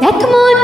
দেখ মন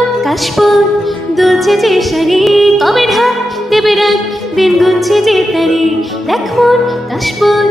দুলছে যে শাড়ি কবে ঢাক দেবে রাত? দিন গুনছে যে তারি, দেখ মন কাশবন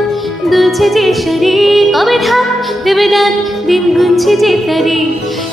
দুলছে যে শাড়ি কবে ঢাক দেবে রাত? দিন গুনছে যে তারি,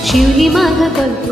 শিউলি মাঘা গল্প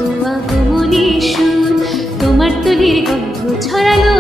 তোমার তুলির গন্ধ ছড়ালো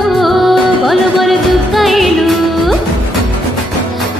বলো বলো দুর্গা এলো।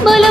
বলো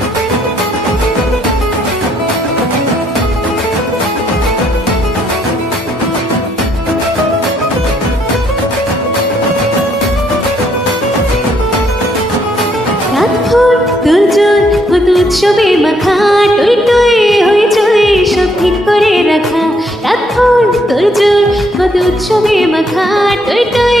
হতো উৎসবে মাখা, টই টই চলে সব ঠিক করে রাখা। রাত ভোর দুর্জন হতো উৎসবে মাখা, টই টই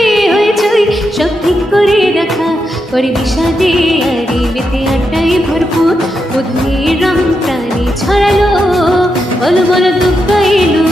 চলে সব ঠিক করে রাখা। করে বিষাদে আরে মেতে আড্ডায় ভরপুর মধুরের রং প্রাণী ছড়ালো। বলো বলো দুঃখ এলো।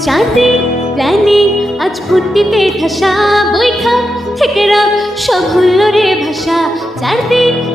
চাঁদে প্ল্যানে আজ ফুর্তিতে ঠাসা বৈঠক থেকে রাখ সব হলো রে ভাষা।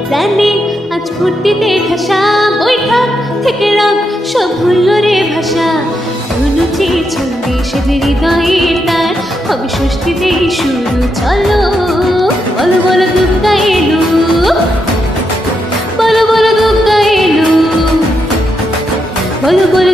প্ল্যানে আজ ফুর্তিতে ঠাসা বৈঠক থেকে রাখ সব হলো রে ভাষা। ছন্দে তার, হবে ষষ্ঠীতে শুরু, চলো। বলো বলো, দুর্গা এলো। বলো বলো, দুর্গা এলো। বলো বলো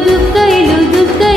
দুর্গা